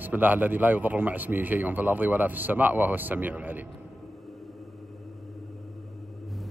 بسم الله الذي لا يضر مع اسمه شيء في الأرض ولا في السماء وهو السميع العليم.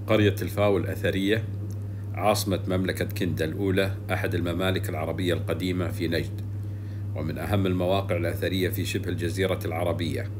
قرية الفاو الأثرية عاصمة مملكة كندا الأولى أحد الممالك العربية القديمة في نجد ومن أهم المواقع الأثرية في شبه الجزيرة العربية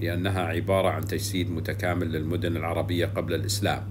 لأنها عبارة عن تجسيد متكامل للمدن العربية قبل الإسلام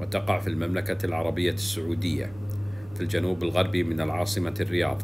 وتقع في المملكة العربية السعودية في الجنوب الغربي من العاصمة الرياض.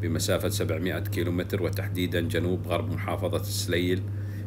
بمسافة 700 كيلومتر وتحديدا جنوب غرب محافظة السليل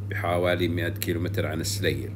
بحوالي 100 كيلومتر عن السليل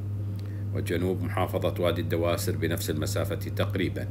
وجنوب محافظة وادي الدواسر بنفس المسافة تقريبا.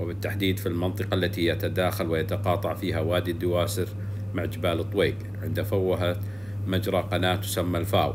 وبالتحديد في المنطقة التي يتداخل ويتقاطع فيها وادي الدواسر مع جبال الطويق عند فوهة مجرى قناة تسمى الفاو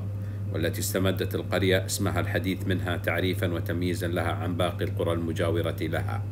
والتي استمدت القرية اسمها الحديث منها تعريفا وتمييزا لها عن باقي القرى المجاورة لها.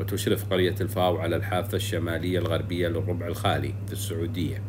وتشرف قرية الفاو على الحافة الشمالية الغربية للربع الخالي في السعودية.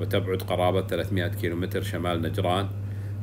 وتبعد قرابة 300 كيلومتر شمال نجران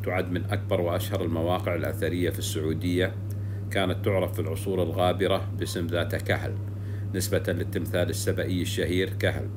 تعد من أكبر وأشهر المواقع الأثرية في السعودية. كانت تعرف في العصور الغابرة باسم ذات كهل نسبة للتمثال السبئي الشهير كهل.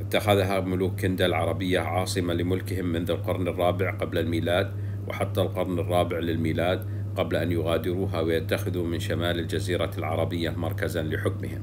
اتخذها ملوك كندا العربية عاصمة لملكهم منذ القرن الرابع قبل الميلاد وحتى القرن الرابع للميلاد قبل أن يغادروها ويتخذوا من شمال الجزيرة العربية مركزا لحكمهم.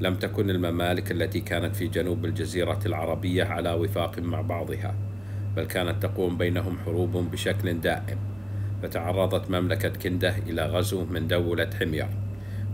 لم تكن الممالك التي كانت في جنوب الجزيرة العربية على وفاق مع بعضها بل كانت تقوم بينهم حروب بشكل دائم. فتعرضت مملكة كندة إلى غزو من دولة حمير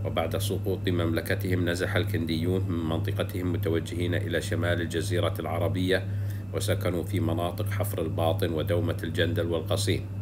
وبعد سقوط مملكتهم نزح الكنديون من منطقتهم متوجهين إلى شمال الجزيرة العربية وسكنوا في مناطق حفر الباطن ودومة الجندل والقصيم.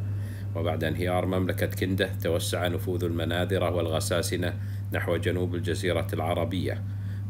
وبعد انهيار مملكة كنده توسع نفوذ المناذرة والغساسنة نحو جنوب الجزيرة العربية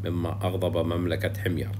مما أغضب مملكة حمير.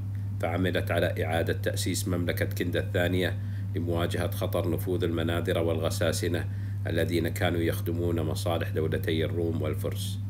فعملت على إعادة تأسيس مملكة كندا الثانية لمواجهة خطر نفوذ المناذرة والغساسنة الذين كانوا يخدمون مصالح دولتي الروم والفرس.